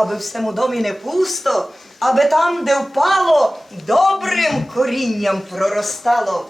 аби в всьому домі не пусто, аби там, де впало, добрим корінням проростало.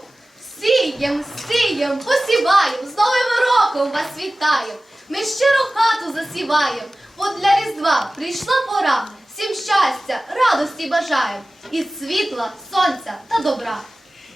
Сієм, сієм, посіваєм, з Новим роком вас вітаєм. Ми щиро хату засіваєм, бо для Різдва прийшла пора. Всім щастя, радості бажаєм, і світла, сонця та добра.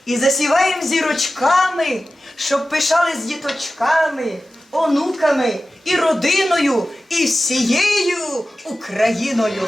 І засіваєм зірочками, щоб пишали з діточками, онуками і родиною, і всією Україною.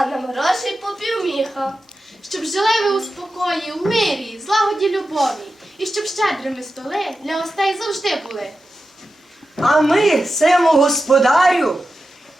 А нам грошей попівміха. Щоб жили ви у спокої, у мирі, злагоді любові, і щоб щедрими столи для гостей завжди були. А ми сему господарю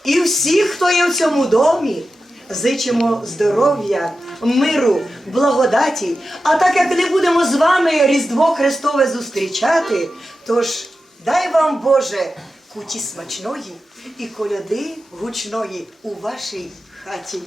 і всі, хто є в цьому домі, зичимо здоров'я, миру, благодаті. А так як не будемо з вами Різдво Христове зустрічати, тож дай вам Боже куті смачної і коляди гучної у вашій Hati.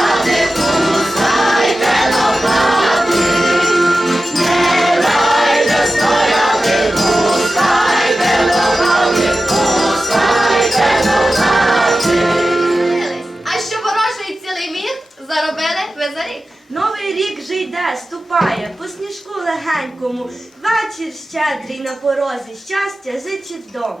Порозі, щастя зичить дому.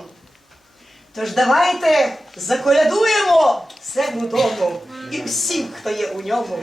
Тож давайте заколядуємо себе дому і всім, хто є у ньому.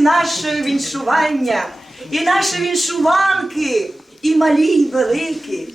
Наше віншування і наші віншуванки, і малі, і великі,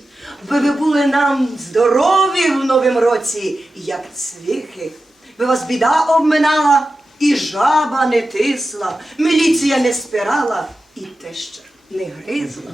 би ви були нам здорові в новім році, як цвіхи. Би вас біда обминала, і жаба не тисла, міліція не спирала, і теща не гризла.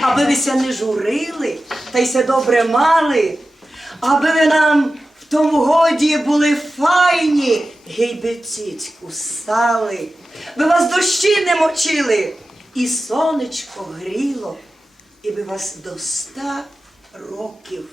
Аби вися не журили, та й се добре мали, аби ви нам в тому годі були файні, гей би цицьку стали, би вас дощі не мочили, і сонечко гріло, і би вас до ста років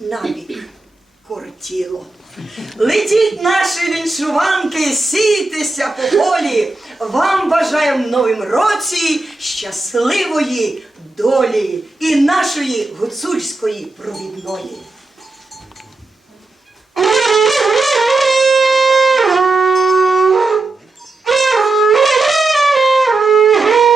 навік кортіло. Летіть наші віншуванки, сійтеся по полі. Вам бажаємо в новім році щасливої долі і нашої гуцульської провідної.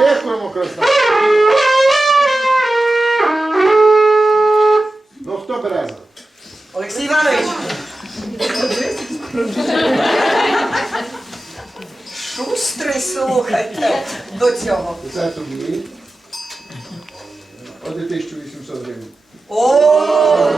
Лехному красавцю. Ну хто бере? Олексій Іванович. шустрий, слухайте, до цього. Це тобі. Один 1800 гривень. О,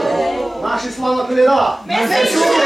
Наші славна коляда! ми це чули!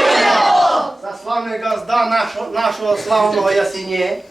За славний газда нашого, нашого славного ясіні.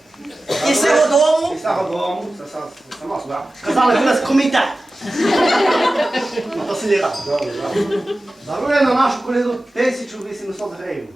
І сього дому. І сього дому. Сама сюди. Казали, ви нас комітет. Добре. Дарує на нашу коляду 1800 гривень.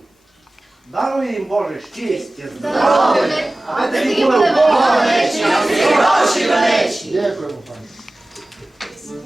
Дарує їм Боже щастя, здоров'я, аби такі були величі. Дякуємо, пані.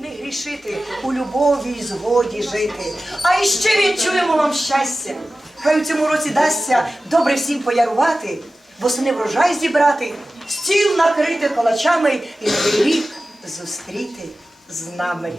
Не грішити, у любові і згоді жити. А іще відчуємо вам щастя. Хай у цьому році дасться добре всім поярувати, восени врожай зібрати, стіл накрити калачами і новий рік зустріти з нами.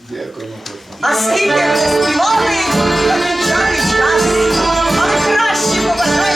Дякуємо. А скільки співали, закінчали час, а краще побажання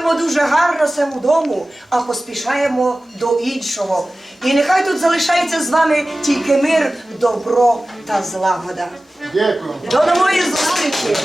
Дякуємо дуже гарно саму дому, а поспішаємо до іншого. І нехай тут залишається з вами тільки мир, добро та злагода. Дякую. До нової зустрічі!